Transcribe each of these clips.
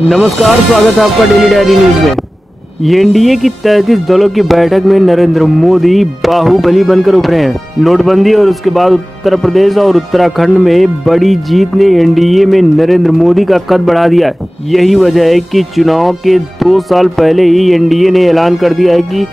नमस्कार, स्वागत है आपका डेली डायरी न्यूज़ में। एनडीए की तैतीस दलों की बैठक में नरेंद्र मोदी बाहुबली बनकर उभरे हैं। नोटबंदी और उसके बाद उत्तर प्रदेश और उत्तराखंड में बड़ी जीत ने एनडीए में नरेंद्र मोदी का कद बढ़ा दिया है। यही वजह है कि चुनाव के दो साल पहले ही एनडीए ने ऐलान कर दिया है कि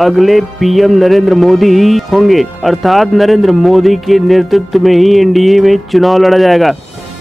अगले पीएम नरेंद्र मोदी ही होंगे। अर्थात नरेंद्र मोदी के नेतृत्व में ही एनडीए में चुनाव लड़ा जाएगा।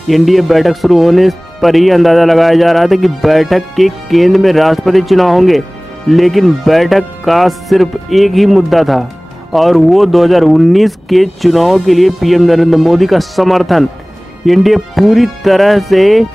एनडीए बैठक शुरू होने पर ही अंदाज़ा लगाया जा रहा था कि बैठक के केंद्र में राष्ट्रपति चुनाव होंगे, लेकिन बैठक का सिर्फ़ एक ही मुद्दा था, और वो 2019 के चुनाव के लिए पीएम नरेंद्र मोदी का समर्थन। एनडीए पूरी तरह से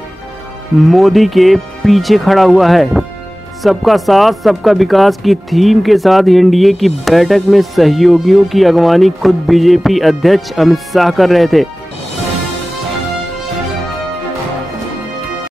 मोदी के पीछे खड़ा हुआ है। सबका साथ, सबका विकास की थीम के साथ एनडीए की बैठक में सहयोगियों की अगवानी खुद बीजेपी अध्यक्ष अमित शाह कर रहे थे।